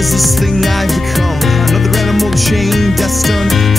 is this thing I've become? Another animal chained destined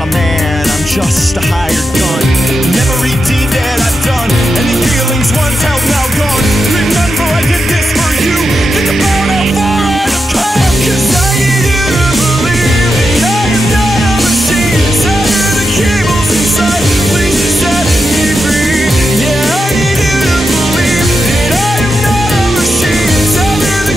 not a man, I'm just a hired